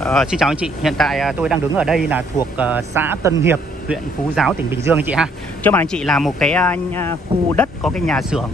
Ờ, xin chào anh chị, hiện tại à, tôi đang đứng ở đây là thuộc ờ, xã Tân Hiệp, huyện Phú Giáo, tỉnh Bình Dương anh chị ha. Trước mặt anh chị là một cái à, à, khu đất có cái nhà xưởng,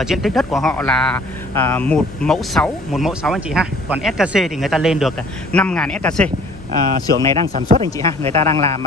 uh, diện tích đất của họ là uh, một mẫu 6, một mẫu 6 anh chị ha. Còn SKC thì người ta lên được 5.000 SKC. Uh, xưởng này đang sản xuất anh chị ha, người ta đang làm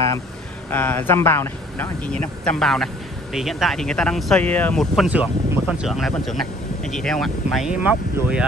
uh, dăm bào này, đó anh chị nhìn không, dăm bào này. Thì hiện tại thì người ta đang xây ờ, một phân xưởng, một phân xưởng là phân xưởng này anh chị thấy không ạ? Máy móc rồi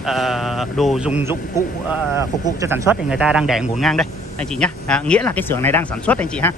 uh, đồ dùng dụng cụ uh, phục vụ cho sản xuất thì người ta đang để ngổn ngang đây. Anh chị nhá. À, nghĩa là cái xưởng này đang sản xuất anh chị ha.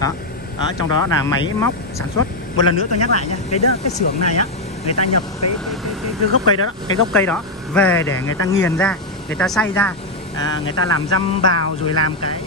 Đó. đó trong đó là máy móc sản xuất. Một lần nữa tôi nhắc lại nhá cái đó, cái xưởng này á người ta nhập cái, cái, cái, cái, gốc cây đó cái gốc cây đó về để người ta nghiền ra người ta xay ra. À, người ta làm răm bào rồi làm cái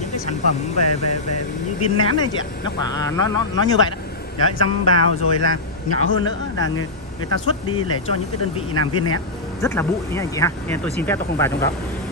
những cái sản phẩm về về về như viên nén đấy chị ạ. Nó khoảng à, nó nó nó như vậy đó. Đấy răm bào rồi là nhỏ hơn nữa là người, người ta xuất đi để cho những cái đơn vị làm viên nén. Rất là bụi nha anh chị ha. Nên tôi xin phép tôi không vào trong đó.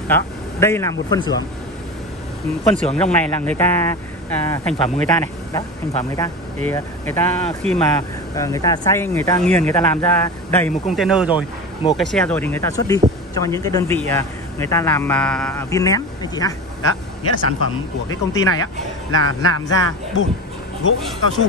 Đó đây là một phân xưởng. Ừ, phân xưởng trong này là người ta à, thành phẩm của người ta này. Đó thành phẩm người ta. Thì à, người ta khi mà à, người ta xay người ta nghiền người ta làm ra đầy một container rồi một cái xe rồi thì người ta xuất đi cho những cái đơn vị à, người ta làm à, viên nén anh chị ha. Đó nghĩa là sản phẩm của cái công ty này á là làm ra bùn gỗ cao su.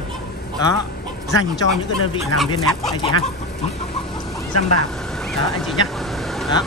Đó dành cho những cái đơn vị làm viên nén anh chị ha dăm răm bạc đó anh chị nhá. Đó.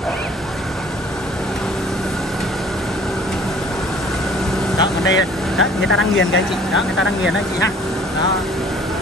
Đó còn đây đó, người ta đang nghiền cái anh chị. Đó người ta đang nghiền đấy anh chị ha đó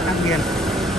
đang nghiền.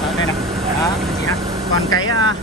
Ở đây này. Đó anh chị ha còn cái ờ,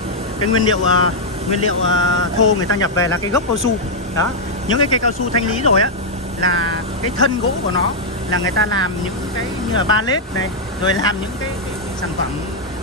cái nguyên liệu ờ, nguyên liệu ờ, thô người ta nhập về là cái gốc cao su. Đó những cái cây cao su thanh lý rồi á là cái thân gỗ của nó là người ta làm những cái như là ba lết này rồi làm những cái, cái sản phẩm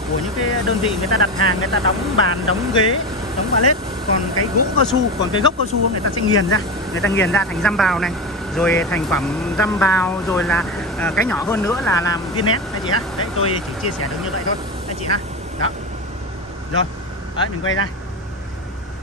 của những cái đơn vị người ta đặt hàng người ta đóng bàn đóng ghế đóng pallet. Còn cái gỗ cao su còn cái gốc cao su người ta sẽ nghiền ra người ta nghiền ra thành răm bào này rồi thành phẩm răm bào rồi là à, cái nhỏ hơn nữa là làm viên nén. Anh chị ha đấy tôi chỉ chia sẻ được như vậy thôi. Anh chị ha đó. Rồi. Đấy mình quay ra.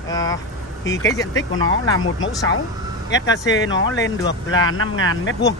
Ờ, thì cái diện tích của nó là một mẫu 6 SKC nó lên được là 5.000 mét vuông.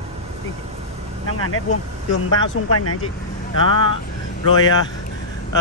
5.000 mét vuông. Tường bao xung quanh này anh chị. Đó. Rồi ờ,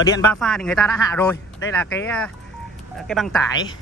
điện ba pha thì người ta đã hạ rồi. Đây là cái ờ, cái băng tải.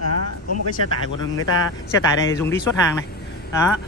Đó, có một cái xe tải của người ta. Xe tải này dùng đi xuất hàng này. Đó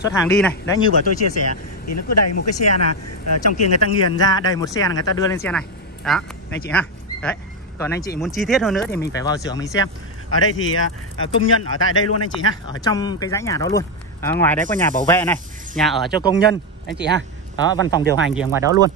xuất hàng đi này. Đấy như vừa tôi chia sẻ thì nó cứ đầy một cái xe là ờ, trong kia người ta nghiền ra đầy một xe là người ta đưa lên xe này. Đó anh chị ha. Đấy còn anh chị muốn chi tiết hơn nữa thì mình phải vào xưởng mình xem. Ở đây thì ờ, công nhân ở tại đây luôn anh chị ha. Ở trong cái dãy nhà đó luôn. À, ngoài đấy có nhà bảo vệ này nhà ở cho công nhân anh chị ha. Đó văn phòng điều hành thì ở ngoài đó luôn.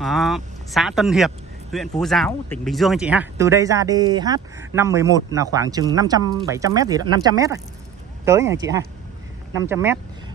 Đó, xã Tân Hiệp huyện Phú Giáo tỉnh Bình Dương anh chị ha. Từ đây ra DH 511 là khoảng chừng 500 700 m gì đó 500 m rồi. Tới nhà anh chị ha 500 m.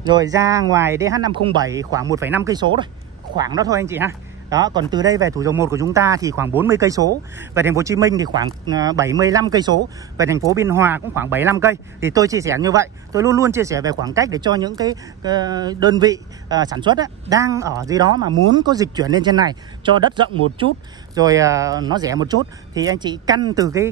rồi ra ngoài DH507 khoảng 1,5 cây số rồi khoảng đó thôi anh chị ha đó còn từ đây về thủ dầu một của chúng ta thì khoảng 40 cây số. Về thành phố Hồ Chí Minh thì khoảng ờ, 75 cây số. Về thành phố Biên Hòa cũng khoảng 75 cây. Thì tôi chia sẻ như vậy. Tôi luôn luôn chia sẻ về khoảng cách để cho những cái ờ, đơn vị ờ, sản xuất ấy, đang ở dưới đó mà muốn có dịch chuyển lên trên này cho đất rộng một chút rồi nó rẻ một chút thì anh chị căn từ cái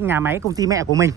nhà máy công ty mẹ của mình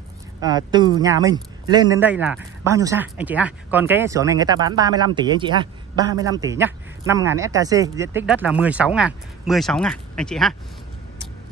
từ nhà mình lên đến đây là bao nhiêu xa anh chị ha? Còn cái xưởng này người ta bán 35 tỷ anh chị ha? 35 tỷ nhá. 5.000 SKC diện tích đất là 16.000 16.000 anh chị ha.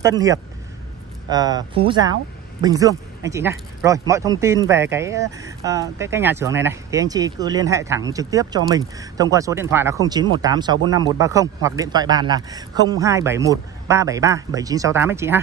Tân Hiệp uh, Phú Giáo Bình Dương. Anh chị nhá. Rồi mọi thông tin về cái uh, cái cái nhà xưởng này này thì anh chị cứ liên hệ thẳng trực tiếp cho mình thông qua số điện thoại là 0918645130 hoặc điện thoại bàn là 0271 373 7968 anh chị ha.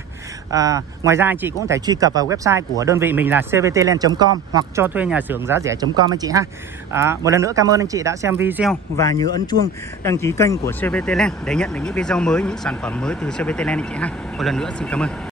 À, ngoài ra anh chị cũng có thể truy cập vào website của đơn vị mình là cvtland.com hoặc cho thuê nhà xưởng giá rẻ.com anh chị ha. À, một lần nữa cảm ơn anh chị đã xem video và nhớ ấn chuông đăng ký kênh của CVT để nhận được những video mới những sản phẩm mới từ CVT anh chị ha. Một lần nữa xin cảm ơn.